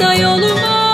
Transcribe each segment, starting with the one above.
da yoluma.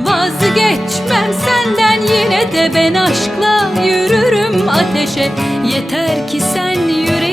Vazgeçmem senden yine de ben aşkla yürürüm ateşe. Yeter ki sen yüreğimden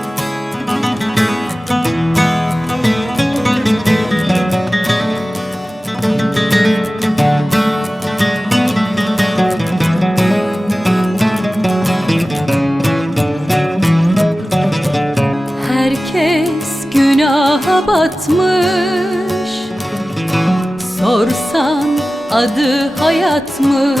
Sorsan adı hayatmış.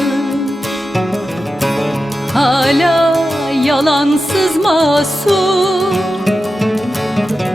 Hala yalansız masum.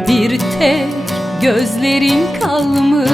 Bir tek gözlerin kalmış.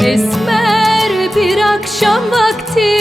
Esmer bir akşam vakti.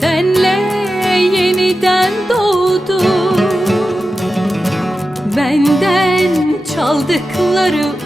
Senle yeniden doğdu Benden çaldıkları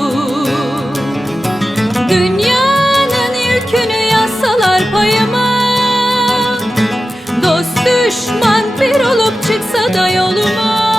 çıksa da yoluma.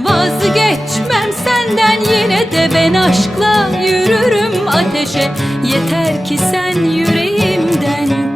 Vazgeçmem senden yine de ben aşkla yürürüm ateşe. Yeter ki sen yüreğimden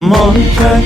Manken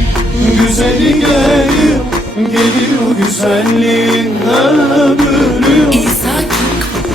güzeli geliyor Geliyor güzelliğinden ölüyor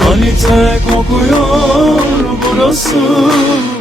Kalite kokuyor burası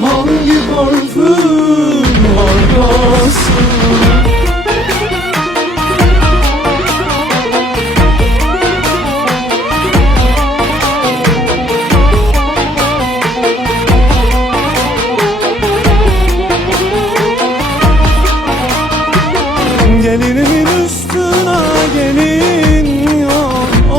Hangi parfüm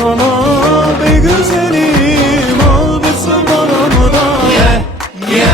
sana be güzelim Al bütün paramı da ye ye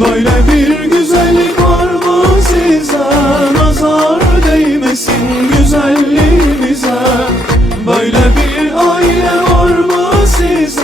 Böyle bir güzellik var mı size? Nazar değmesin güzelliğimize. Böyle bir aile var mı size?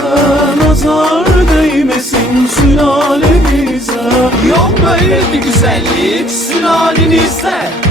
Nazar değmesin sülalemize. Yok böyle bir güzellik sülalenizde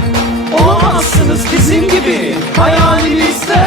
gibi. Hayalinizde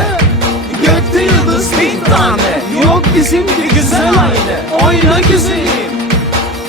Gökte yıldız bin tane. Yok bizim gibi güzel aile. Oyna güzelim.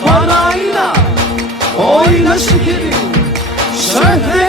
Parayla Oyna şekerim. Şöhretle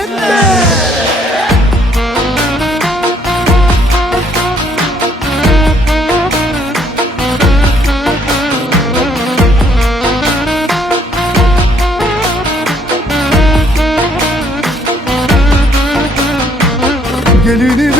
Gelinimi